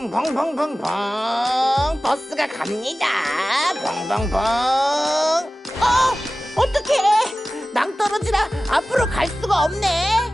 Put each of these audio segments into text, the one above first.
벙벙벙벙벙벙 버스가 갑니다. 벙벙벙 어? 어떡해? 낭떠러지라 앞으로 갈 수가 없네.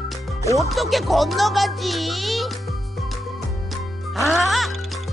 어떻게 건너가지? 아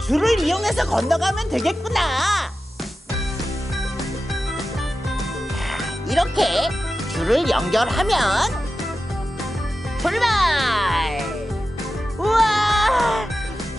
줄을 이용해서 건너가면 되겠구나. 이렇게 줄을 연결하면 출발! 우와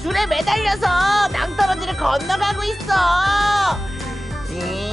줄에 매달려서 낭떠러지를 건너가고 있어. 음.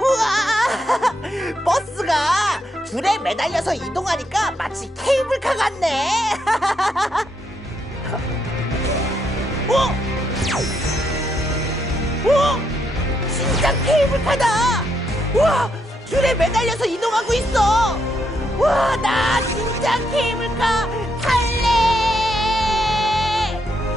우와! 버스가 줄에 매달려서 이동하니까 마치 케이블카 같네. 어? 어? 진짜 케이블카다! 우와! 줄에 매달려서 이동하고 있어 와, 나 진짜 케이블카 탈래!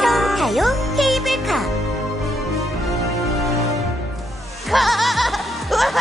처음 타요 케이블카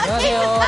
안녕하세요. 케이블카!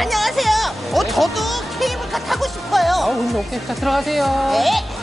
안녕하세요. 어, 저도 케이블카 타고 싶어요. 아우, 근데 오케이. 자, 들어가세요. 네.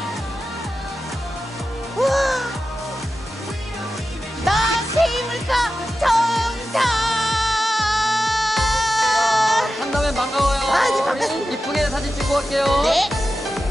갈게요. 네.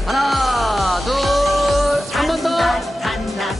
하나, 둘, 한 번 더.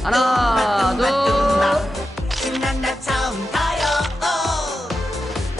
하나, 뚱바 뚱바 둘. 뚱바 신난다 처음 타요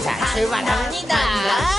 자, 출발합니다.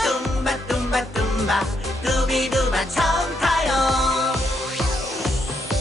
tumba tumba tumba 두비두바 처음 타요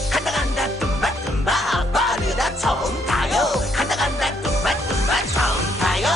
간다 간다 tumba tumba 빠르다 처음 타요 간다 간다 tumba tumba 처음 타요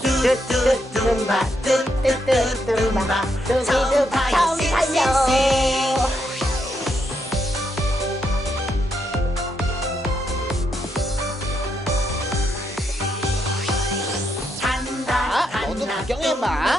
뚜뚜 tumba 뚜뚜뚜 tumba 처음 타요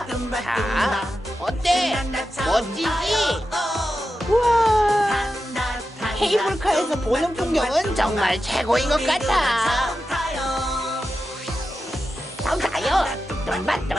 tumba 자, 어때? 멋지지? 우와. 케이블카에서 보는 풍경은 정말 최고인 것 같아. 간다 간다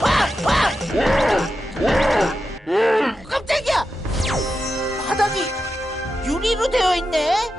와, 와! 깜짝이야! 바닥이 유리로 되어 있네.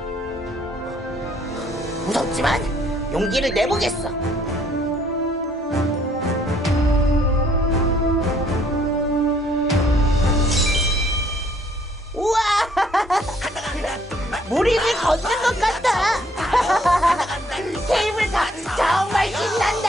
무섭지만 용기를 내보겠어. 걷는 것 같다. 케이블카 정말 신난다.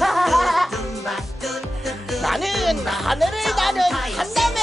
나는 하늘을 나는 한다매.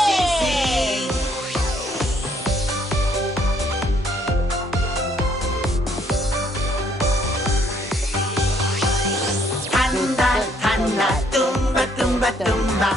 간다 간다 tumba tumba tumba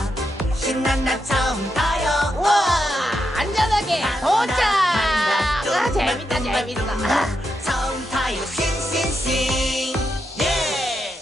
신난다 처음 타요 우와 안전하게 도착. 아 재밌다. 아, 처음 타요 싱싱싱 예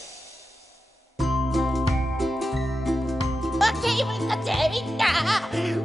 아, 케이블카 재밌다.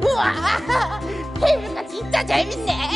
우와 케이블카 진짜 재밌네.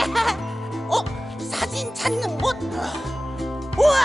어 사진 찾는 곳. 우와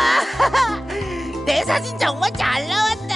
내 사진 정말 잘 나왔다.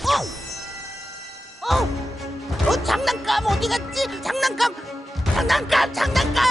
어, 어, 어 장난감 어디 갔지? 장난감, 장난감, 장난감.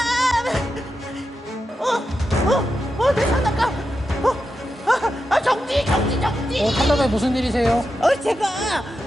어, 어, 어, 내 장난감. 어, 아, 아, 정지, 정지, 정지. 어, 한 다음에 무슨 일이세요? 어, 제가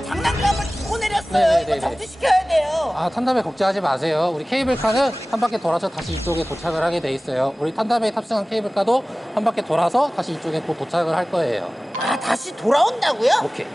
장난감을 두고 내렸어요. 네네네네. 이거 정지시켜야 돼요. 아, 탄담에 걱정하지 마세요. 우리 케이블카는 한 바퀴 돌아서 다시 이쪽에 도착을 하게 돼 있어요. 우리 탄담에 탑승한 케이블카도 한 바퀴 돌아서 다시 이쪽에 곧 도착을 할 거예요. 아, 다시 돌아온다고요? 오케이.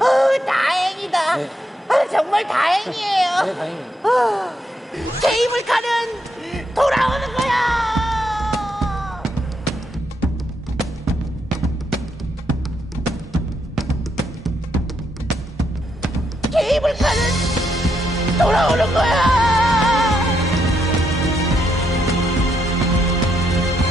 어, 다행이다. 네. 아, 정말 다행이에요. 네, 다행입니다. 아, 케이블카는 돌아오는 거야. 케이블카는 돌아오는 거야.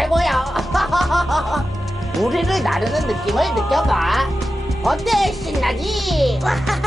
최고 최고야. 우리를 나르는 느낌을 느껴봐. 어때? 신나지?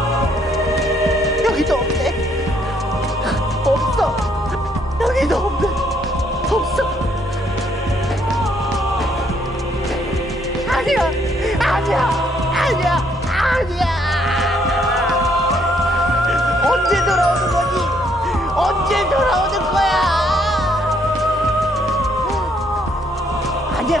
아니야.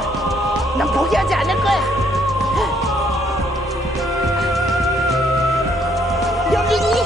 난 포기하지 않을 거야. 여기니?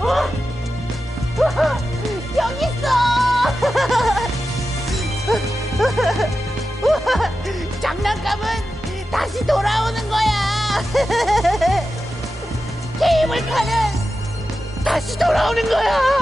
어? 여기 있어! 장난감은 다시 돌아오는 거야! 케이블카는 다시 돌아오는 거야!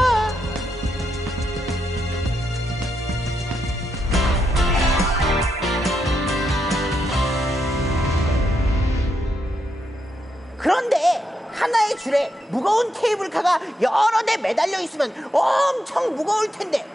그런데 하나의 줄에 무거운 케이블카가 여러 대 매달려 있으면 엄청 무거울 텐데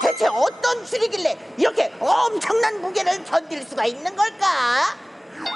대체 어떤 줄이길래 이렇게 엄청난 무게를 견딜 수가 있는 걸까?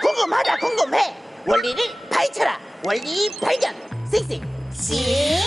궁금하다 궁금해 원리를 파헤쳐라 원리 발견 씩씩 씩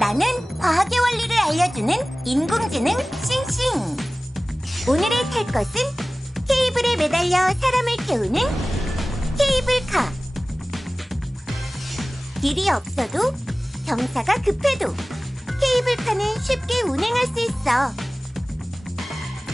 나는 과학의 원리를 알려주는 인공지능 싱싱. 오늘의 탈 것은 케이블에 매달려 사람을 태우는 케이블카. 길이 없어도 경사가 급해도 케이블카는 쉽게 운행할 수 있어.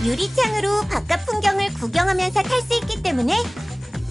유리창으로 바깥 풍경을 구경하면서 탈 수 있기 때문에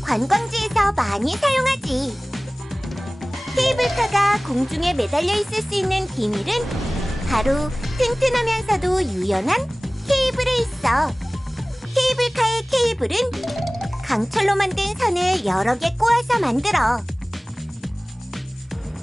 관광지에서 많이 사용하지. 케이블카가 공중에 매달려 있을 수 있는 비밀은 바로 튼튼하면서도 유연한 케이블에 있어. 케이블카의 케이블은 강철로 만든 선을 여러 개 꼬아서 만들어.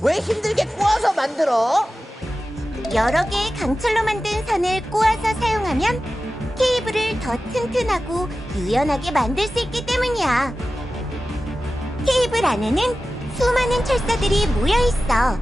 왜 힘들게 꼬아서 만들어? 여러 개의 강철로 만든 선을 꼬아서 사용하면 케이블을 더 튼튼하고 유연하게 만들 수 있기 때문이야. 케이블 안에는 수많은 철사들이 모여 있어.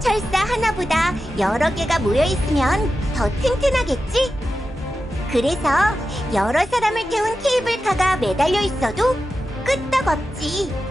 철사 하나보다 여러 개가 모여 있으면 더 튼튼하겠지? 그래서 여러 사람을 태운 케이블카가 매달려 있어도 끄떡없지.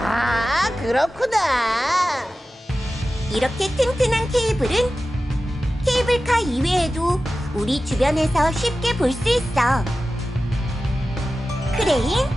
아 그렇구나 이렇게 튼튼한 케이블은 케이블카 이외에도 우리 주변에서 쉽게 볼 수 있어. 크레인,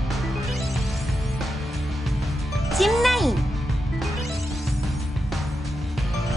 짚라인,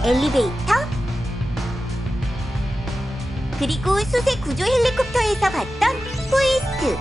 엘리베이터, 그리고 수색 구조 헬리콥터에서 봤던 호이스트.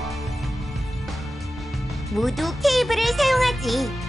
모두 케이블을 사용하지.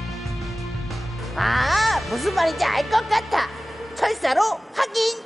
아 무슨 말인지 알 것 같아. 철사로 확인.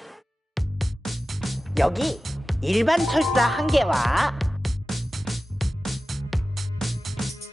여기 일반 철사 한 개와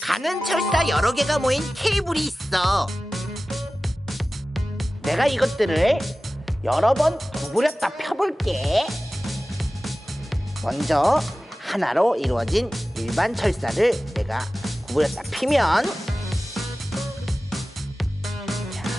가는 철사 여러 개가 모인 케이블이 있어. 내가 이것들을 여러 번 구부렸다 펴볼게. 먼저 하나로 이루어진 일반 철사를 내가 구부렸다 피면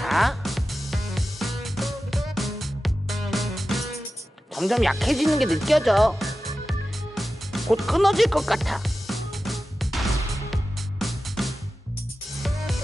자. 점점 약해지는 게 느껴져. 곧 끊어질 것 같아.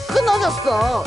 끊어졌어.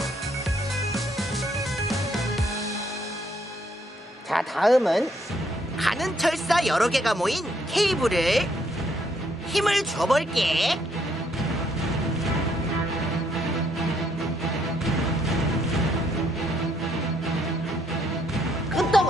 자, 다음은 가는 철사 여러 개가 모인 케이블을 힘을 줘볼게.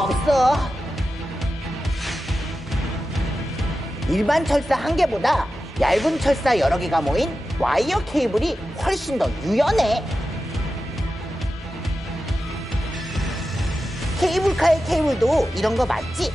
없어. 일반 철사 한 개보다 얇은 철사 여러 개가 모인 와이어 케이블이 훨씬 더 유연해. 케이블카의 케이블도 이런 거 맞지?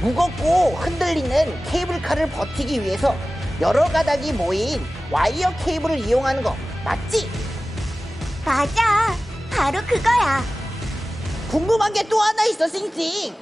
무겁고 흔들리는 케이블카를 버티기 위해서 여러 가닥이 모인 와이어 케이블을 이용하는 거 맞지? 맞아. 바로 그거야. 궁금한 게 또 하나 있어 싱싱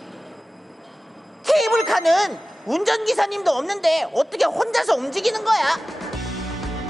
케이블카는 운전기사님도 없는데 어떻게 혼자서 움직이는 거야?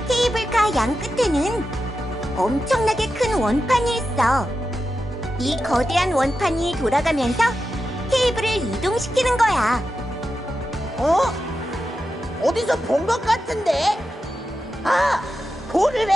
케이블카 양 끝에는 엄청나게 큰 원판이 있어. 이 거대한 원판이 돌아가면서 케이블을 이동시키는 거야. 어? 어디서 본 것 같은데? 아, 도르래!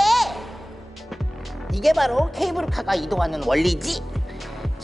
이게 바로 케이블카가 이동하는 원리지?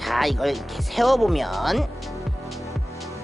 자, 이걸 이렇게 세워보면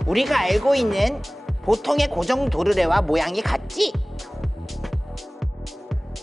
우리가 알고 있는 보통의 고정 도르래와 모양이 같지?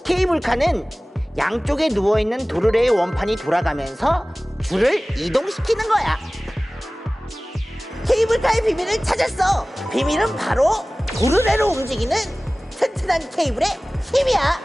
케이블카는 양쪽에 누워있는 도르래의 원판이 돌아가면서 줄을 이동시키는 거야. 케이블카의 비밀을 찾았어. 비밀은 바로 도르래로 움직이는 튼튼한 케이블의 힘이야.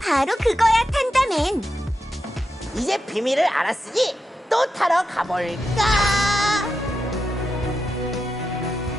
바로 그거야, 탄다맨. 이제 비밀을 알았으니 또 타러 가볼까?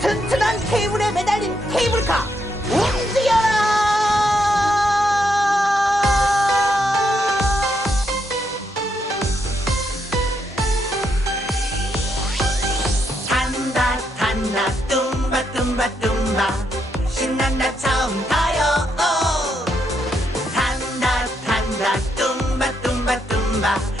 튼튼한 케이블에 매달린 케이블카 움직여라! 탄다 탄다 뚱바 뚱바 뚱바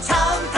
두